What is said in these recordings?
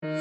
Yeah.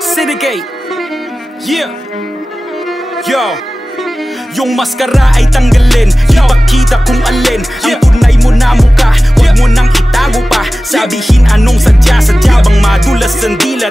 Citygate. Yeah. Yo. Yung maskara ay tanggalin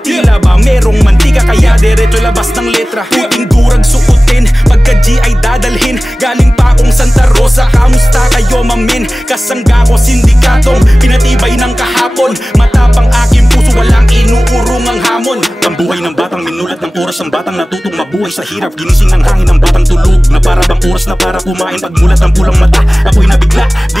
dila Tila ba merong mantika? Kaya diretso labas ng letra. Puting durag suotin Pagka G ay dadalhin. Galing pa akong Santa Rosa Kamusta kayo mamin? Kasangga ko sindikatong Pinatibay ng kahapon. Matapang aking puso Walang inuurong ang hamon Ang buhay ng batang minulat ng oras Ang batang natutong mabuhay sa hirap. Ginising ng hangin ng batang tulog Na para bang oras na para kumain. Pagmulat ng pulang mata Ako'y nabigla. Di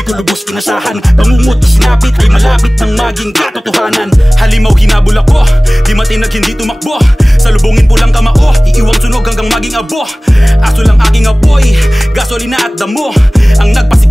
ko lubos inasahan. Pangungot sinapit Ay malapit ng maging katotohanan. Halimaw hinabol ako. Di matinag hindi tumakbo. Salubungin pulang kamao Iiwang sunog hanggang maging abo. Aso lang aking apoy Gasolina at damo. Ang Galoy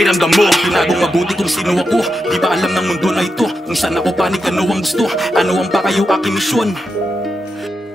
Ang baga ba ay ramdam mo Tinagong mabuti kung sino ako. Di ba alam ng mundo na ito? Kung saan ako panig ano ang gusto? Ano ang pa kayo aking misyon?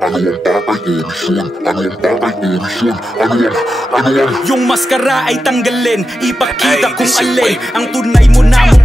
Ano ang tatay orisyon? Ano ang tatay orisyon? Ano ang, ano ang Yung maskara ay tanggalin Ipakita Ay, kung alin. Ang tunay mo na mukha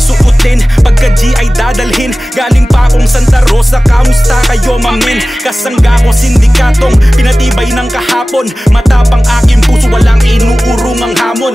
suotin. Pagka G ay dadalhin. Galing pa akong Santa Rosa Kamusta kayo mamin Kasangga ko sindikatong Pinatibay ng kahapon. Matapang aking puso Walang inuurong ang hamon.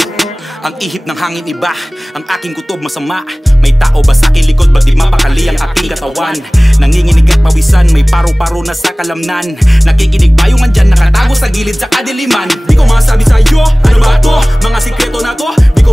Ang ihip ng hangin iba. Ang aking kutob masama. May tao ba sa aking likod Ba't di mapakali ang aking katawan? Nanginginig at pawisan May paro-paro na sa kalamnan. Nakikinig ba yung andyan Nakatago sa gilid sa kadiliman? Di ko masabi sa'yo Ano ba to? Mga sikreto na to? Di